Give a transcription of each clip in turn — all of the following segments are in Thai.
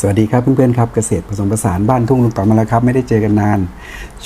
สวัสดีครับเพื่อนๆครับเกษตรผสมผสานบ้านทุ่งลุงต่อมมาแล้วครับ ไม่ได้เจอกันนาน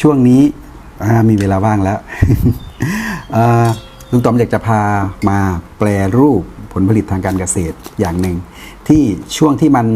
ช่วงนี้มีเวลาว่างแล้วลุงต่อมอยากจะพามาแปลรูปผลผลิตทางการเกษตรอย่างหนึ่ง ที่ช่วงที่มัน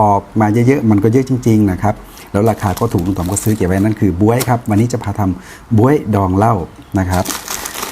ออกมาเยอะๆมันก็เยอะจริง ๆ นะครับ แล้วราคาก็ถูกลุงต่อมก็ซื้อเก็บไว้นั่นคือบวยครับ วันนี้จะพาทำบวยดองเหล้านะครับ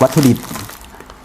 วัตถุดิบ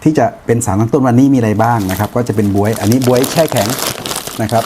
ที่จะเป็นสารตั้งต้นวันนี้มีอะไรบ้างนะครับ ก็จะเป็นบวย อันนี้บวยแช่แข็งนะครับ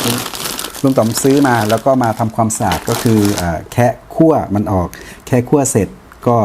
ลุงต่อมซื้อมาแล้วก็มาทำความสะอาดก็คืออแค่คั่วมันออก แค่คั่วเสร็จก็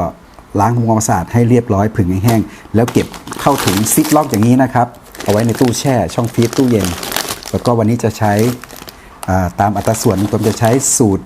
ล้างทำความสะอาดให้เรียบร้อยผึ่งให้แห้ง แล้วเก็บเข้าถุงซิปล็อกอย่างนี้นะครับ เอาไว้ในตู้แช่ช่องฟรีซตู้เย็น แล้วก็วันนี้จะใช้ตามอัตราส่วนลุงต่อมจะใช้สูตร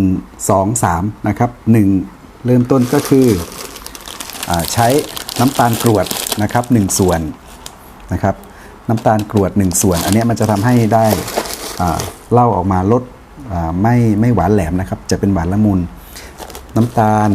1 2 3 นะครับ 1 เริ่มต้นก็คืออใช้น้ำตาลกรวดนะครับ 1 ส่วนนะครับ น้ำตาลกรวด 1 ส่วน อันนี้มันจะทำให้ได้ เหล้าออกมาลดไม่ไม่หวานแหลมนะครับ จะเป็นหวานละมุน น้ำตาล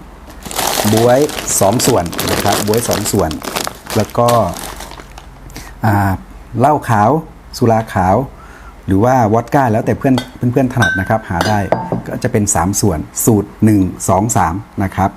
1 บวย 2 ส่วนนะครับบวย 2 ส่วน แล้วก็เหล้าขาวสุราขาว หรือว่าวอดก้าแล้วแต่เพื่อนเพื่อนๆถนัดนะครับ หาได้ก็จะเป็น 3 ส่วนสูตร 1 2 3 นะครับ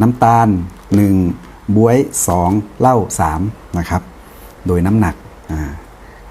น้ำตาล 1 บวย 2เหล้า3นะครับ โดยน้ำหนักอ่า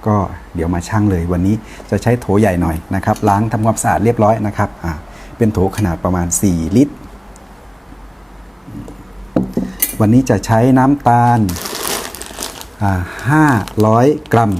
ก็เดี๋ยวมาชั่งเลยวันนี้จะใช้โถใหญ่หน่อยนะครับ ล้างทำความสะอาดเรียบร้อยนะครับอ่าเป็นโถขนาดประมาณ 4 ลิตร วันนี้จะใช้น้ำตาล500 กรัม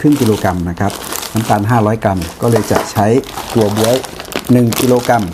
ครึ่งกิโลกรัมนะครับ น้ำตาล 500 กรัม ก็เลยจะใช้ตัวบวย 1 กิโลกรัม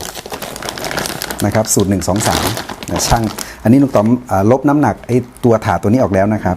นะครับ สูตร 1 2 3นะช่าง อันนี้ลุงต๋อมลบน้ำหนักไอ้ตัวถาดตัวนี้ออกแล้วนะครับ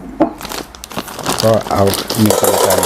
ก็เอา1กิโลกรัม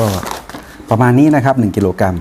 ก็ประมาณนี้นะครับ 1 กิโลกรัม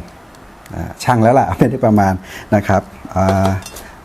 ช่างแล้วล่ะไม่ได้ประมาณนะครับ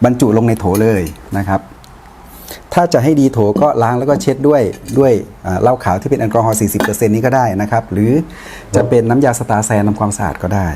บรรจุลงในโถเลยนะครับ ถ้าจะให้ดีโถก็ล้างแล้วก็เช็ดด้วยด้วยเหล้าขาวที่เป็นแอลกอฮอล์40%นี้ก็ได้นะครับ หรือจะเป็นน้ำยาสตาร์แซนทำความสะอาดก็ได้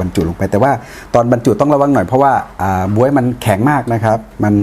บรรจุลงไปแต่ว่าตอนบรรจุต้องระวังหน่อยเพราะว่าอ่าบวยมันแข็งมากนะครับ มัน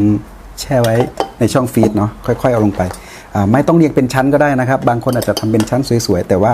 แช่ไว้ในช่องฟีดเนาะค่อยๆเอาลงไป ไม่ต้องเรียงเป็นชั้นก็ได้นะครับ บางคนอาจจะทำเป็นชั้นสวยๆแต่ว่า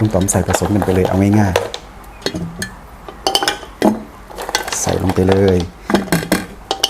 ลุงต๋อมใส่ผสมกันไปเลยเอาง่ายๆ ใส่ลงไปเลย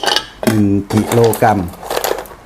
1กิโลกรัม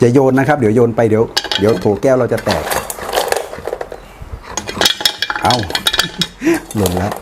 จะโยนนะครับ เดี๋ยวโยนไปเดี๋ยวเดี๋ยวโถแก้วเราจะแตก เอาหล่นแล้ว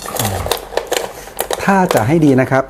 ถ้าจะให้ดีนะครับ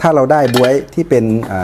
ถ้าเราได้บวยที่เป็นอ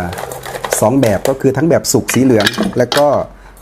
สองแบบก็คือทั้งแบบสุกสีเหลือง แล้วก็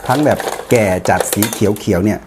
ทั้งแบบแก่จัดสีเขียวเขียวๆเนี่ย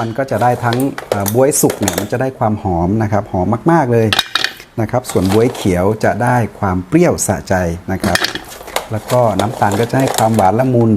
มันก็จะได้ทั้งบวยสุกเนี่ยมันจะได้ความหอมนะครับหอมมากๆเลยนะครับ ส่วนบวยเขียวจะได้ความเปรี้ยวสะใจนะครับ แล้วก็น้ำตาลก็จะให้ความหวานละมุน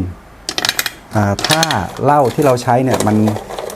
อ่าถ้าเหล้าที่เราใช้เนี่ยมัน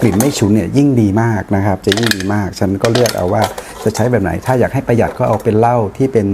กลิ่นไม่ฉุนเนี่ยยิ่งดีมากนะครับ จะยิ่งดีมาก ฉันก็เลือกเอาว่าจะใช้แบบไหน ถ้าอยากให้ประหยัดก็เอาเป็นเหล้าที่เป็น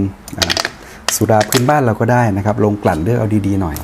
สุราพื้นบ้านเราก็ได้นะครับ ลงกลั่นเลือกเอาดีๆหน่อย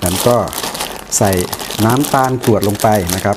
แล้วก็ใส่ น้ำตาลกรวดลงไปนะครับ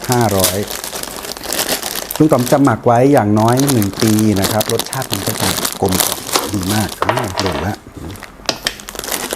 500ลุงต๋อมจะหมักไว้อย่างน้อย 1 ปีนะครับ รสชาติมันก็จะกลมกล่อมดีมากอ้าวโดละ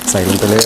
ใส่ลงไปเลย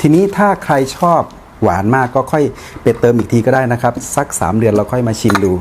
ทีนี้ถ้าใครชอบหวานมากก็ค่อยไปเติมอีกทีก็ได้นะครับ สัก 3 เดือนเราค่อยมาชิมดู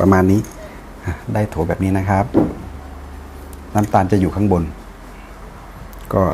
ประมาณนี้ได้โถแบบนี้นะครับ น้ำตาลจะอยู่ข้างบน ก็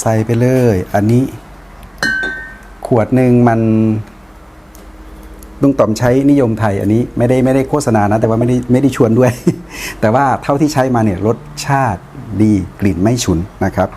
ใส่ไปเลย อันนี้ ขวดหนึ่งมันลุงต่อมใช้นิยมไทยอันนี้ไม่ได้ไม่ได้โฆษณานะ แต่ว่าไม่ได้ไม่ได้ชวนด้วย แต่ว่าเท่าที่ใช้มาเนี่ยรสชาติดีกลิ่นไม่ฉุนนะครับ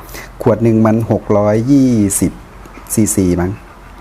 ขวดหนึ่งมัน 620ซีซีมั้ง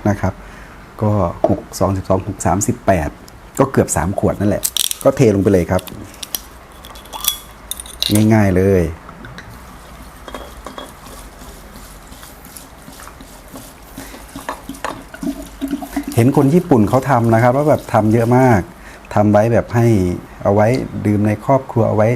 นะครับ ก็ 6 2 12 6 38 ก็เกือบ 3 ขวดนั่นแหละ ก็เทลงไปเลยครับ ง่ายๆเลย เห็นคนญี่ปุ่นเขาทำนะครับว่าแบบทำเยอะมากทำไว้แบบให้เอาไว้ดื่มในครอบครัวเอาไว้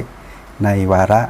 ในวาระ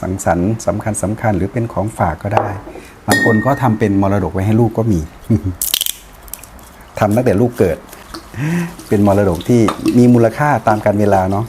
สังสรรค์สำคัญสำคัญหรือเป็นของฝากก็ได้ บางคนก็ทำเป็นมรดกไว้ให้ลูกก็มีทำตั้งแต่ลูกเกิด เป็นมรดกที่มีมูลค่าตามการเวลาเนาะ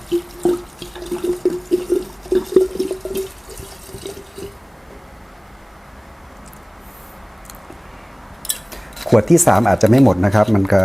ขวดที่ 3 อาจจะไม่หมดนะครับ มันก็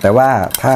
แต่ว่าถ้า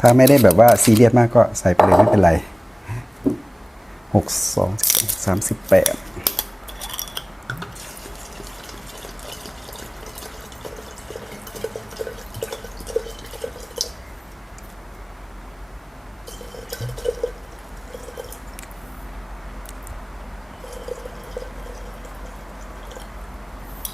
ถ้าไม่ได้แบบว่าซีเรียสมากก็ใส่ไปเลยไม่เป็นไรหกสองสามสิบแปด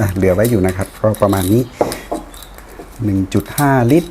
อะเหลือไว้อยู่นะครับ ก็ประมาณนี้ 1.5 ลิตร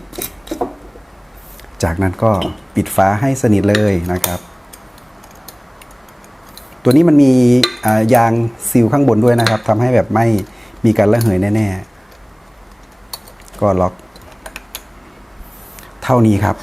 จากนั้นก็ปิดฝาให้สนิทเลยนะครับ ตัวนี้มันมียางซีลข้างบนด้วยนะครับทำให้แบบไม่มีการระเหยแน่ ๆ ก็ล็อก เท่านี้ครับ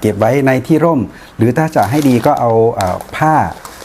เก็บไว้ในที่ร่ม หรือถ้าจะให้ดีก็เอาอาผ้า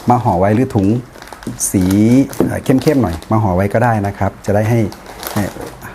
มาห่อไว้หรือถุง สีเข้มๆหน่อย มาห่อไว้ก็ได้นะครับ จะได้ให้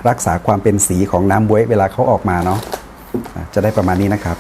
รักษาความเป็นสีของน้ำบ๊วยเวลาเขาออกมาเนาะจะได้ประมาณนี้นะครับ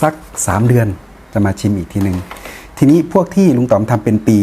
สัก 3 เดือนจะมาชิมอีกทีหนึ่งทีนี้พวกที่ลุงต๋อมทำเป็นปี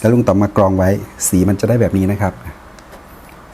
แล้วลุงต๋อมมากรองไว้ สีมันจะได้แบบนี้นะครับ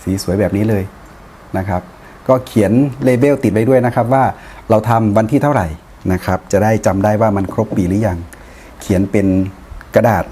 สีสวยแบบนี้เลยนะครับ ก็เขียนเลเบลติดไว้ด้วยนะครับว่าเราทำวันที่เท่าไหร่นะครับ จะได้จำได้ว่ามันครบปีหรือยัง เขียนเป็นกระดาษ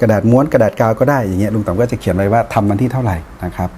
กระดาษม้วนกระดาษกาวก็ได้อย่างเงี้ยลุงต๋อมก็จะเขียนไว้ว่าทำวันที่เท่าไหร่นะครับ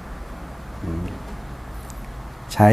ใช้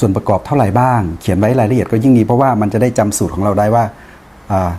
ส่วนประกอบเท่าไหร่บ้าง เขียนไว้รายละเอียดก็ยิ่งดีเพราะว่ามันจะได้จำสูตรของเราได้ว่า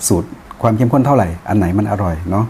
สูตรความเข้มข้นเท่าไหร่ อันไหนมันอร่อยเนาะ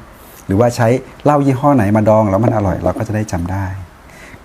หรือว่าใช้เหล้ายี่ห้อไหนมาดองแล้วมันอร่อยเราก็จะได้จำได้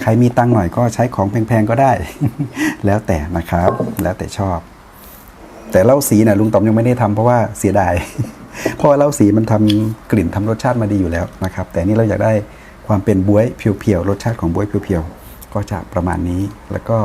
ใครมีตังหน่อยก็ใช้ของแพงๆก็ได้ แล้วแต่นะครับ แล้วแต่ชอบ แต่เหล้าสีเนี่ยลุงต๋อมยังไม่ได้ทำเพราะว่าเสียดาย เพราะเหล้าสีมันทำกลิ่นทำรสชาติมาดีอยู่แล้วนะครับ แต่นี่เราอยากได้ความเป็นบวยเพียวๆรสชาติของบวยเพียวๆก็จะประมาณนี้แล้วก็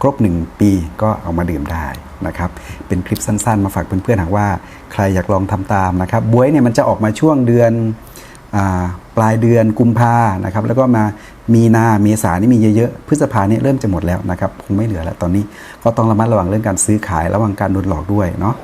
ครบ 1 ปีก็เอามาดื่มได้นะครับ เป็นคลิปสั้นๆ มาฝากเพื่อนๆหากว่าใครอยากลองทำตามนะครับบวยเนี่ยมันจะออกมาช่วงเดือนอปลายเดือนกุมภานะครับ แล้วก็มามีนาเมษานี่มีเยอะๆ พฤษภาเนี่ยเริ่มจะหมดแล้วนะครับ คงไม่เหลือแล้วตอนนี้ ก็ต้องระมัดระวังเรื่องการซื้อขายระวังการโดนหลอกด้วยเนาะ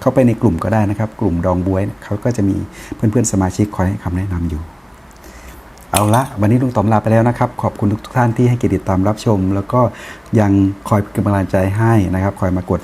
เข้าไปในกลุ่มก็ได้นะครับ กลุ่มดองบวยเขาก็จะมีเพื่อนๆสมาชิกคอยให้คำแนะนำอยู่ เอาละวันนี้ลุงต๋อมลาไปแล้วนะครับ ขอบคุณทุกท่านที่ให้เกียรติติดตามรับชม แล้วก็ยังคอยกำลังใจให้นะครับ คอยมากด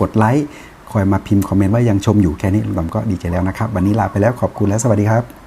กดไลค์คอยมาพิมพ์คอมเมนต์ว่ายังชมอยู่แค่นี้ลุงต๋อมก็ดีใจแล้วนะครับ วันนี้ลาไปแล้วขอบคุณและสวัสดีครับ